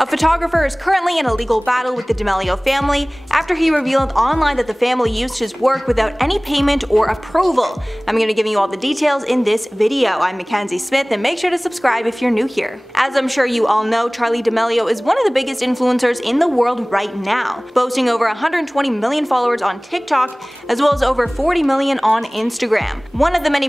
A photographer is currently in a legal battle with the D'Amelio family after he revealed online that the family used his work without any payment or approval. I'm going to give you all the details in this video. I'm Mackenzie Smith and make sure to subscribe if you're new here. As I'm sure you all know, Charli D'Amelio is one of the biggest influencers in the world right now, boasting over 120 million followers on TikTok as well as over 40 million on Instagram. One of the many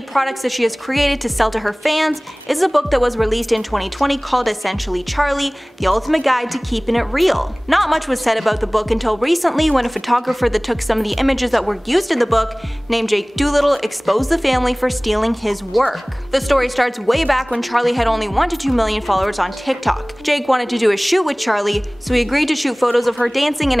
products that she has created to sell to her fans is a book that was released in 2020 called Essentially Charli, The Ultimate Guide to Keeping It Real. Not much was said about the book until recently when a photographer that took some of the images that were used in the book, named Jake Doolittle, exposed the family for stealing his work. The story starts way back when Charli had only 1 to 2 million followers on TikTok. Jake wanted to do a shoot with Charli, so he agreed to shoot photos of her dancing in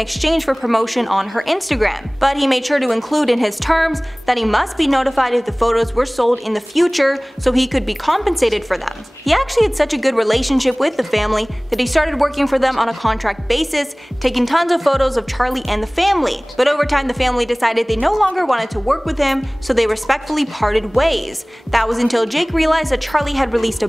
exchange for promotion on her Instagram. But he made sure to include in his terms that he must be notified if the photos were sold in the future so he could be compensated for them. He actually had such a good relationship with the family that he started working for them on a contract basis, taking tons of photos of Charli and the family. But over time the family decided they no longer wanted to work with him, so they respectfully parted ways. That was until Jake realized that Charli had released a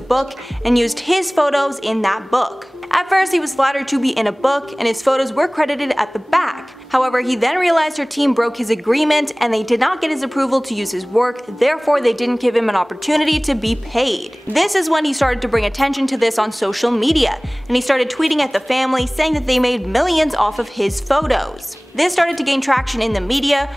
book and used his photos in that book. At first he was flattered to be in a book and his photos were credited at the back. However, he then realized her team broke his agreement and they did not get his approval to use his work, therefore they didn't give him an opportunity to be paid. This is when he started to bring attention to this on social media, and he started tweeting at the family saying that they made millions off of his photos. This started to gain traction in the media,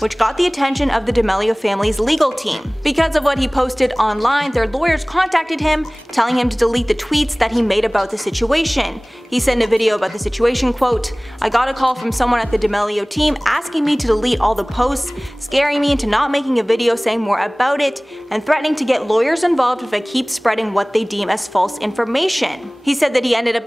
which got the attention of the D'Amelio family's legal team. Because of what he posted online, their lawyers contacted him, telling him to delete the tweets that he made about the situation. He sent a video about the situation, quote, I got a call from someone at the D'Amelio team asking me to delete all the posts, scaring me into not making a video saying more about it, and threatening to get lawyers involved if I keep spreading what they deem as false information. He said that he ended up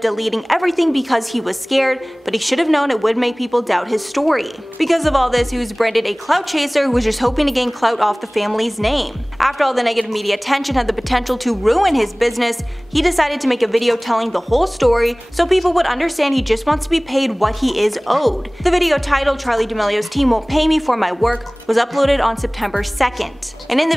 deleting everything because he was scared, but he should have known it would make people doubt his story story. Because of all this, he was branded a clout chaser who was just hoping to gain clout off the family's name. After all the negative media attention had the potential to ruin his business, he decided to make a video telling the whole story so people would understand he just wants to be paid what he is owed. The video titled Charli D'Amelio's team won't pay me for my work was uploaded on September 2nd. And in the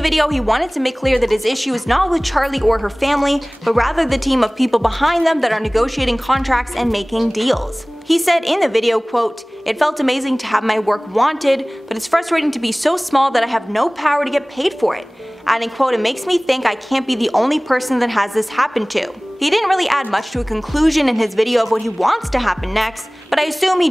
video he wanted to make clear that his issue is not with Charli or her family, but rather the team of people behind them that are negotiating contracts and making deals. He said in the video, quote, It felt amazing to have my work wanted, but it's frustrating to be so small that I have no power to get paid for it. Adding quote, it makes me think I can't be the only person that has this happen to. He didn't really add much to a conclusion in his video of what he wants to happen next, but I assume he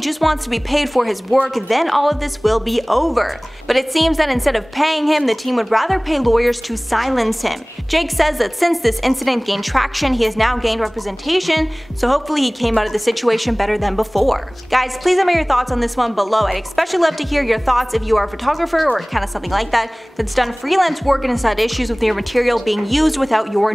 just wants to be paid for his work then all of this will be over. But it seems that instead of paying him, the team would rather pay lawyers to silence him. Jake says that since this incident gained traction, he has now gained representation, so hopefully he came out of the situation better than before. Guys, please let me know your thoughts on this one below. I'd especially love to hear your thoughts if you are a photographer or kind of something like that that's done freelance work and has had issues with your material being used without your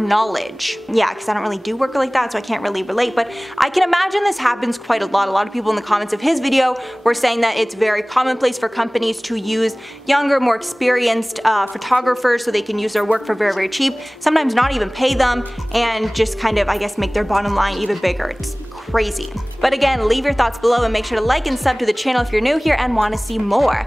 knowledge. Yeah, because I don't really do work like that, so I can't really relate, but I can imagine this happens quite a lot. A lot of people in the comments of his video were saying that it's very commonplace for companies to use younger, more experienced uh, photographers so they can use their work for very, very cheap, sometimes not even pay them, and just kind of, I guess, make their bottom line even bigger. It's crazy. But again, leave your thoughts below and make sure to like and sub to the channel if you're new here and want to see more.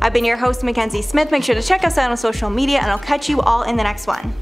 I've been your host, Mackenzie Smith. Make sure to check us out on social media, and I'll catch you all in the next one.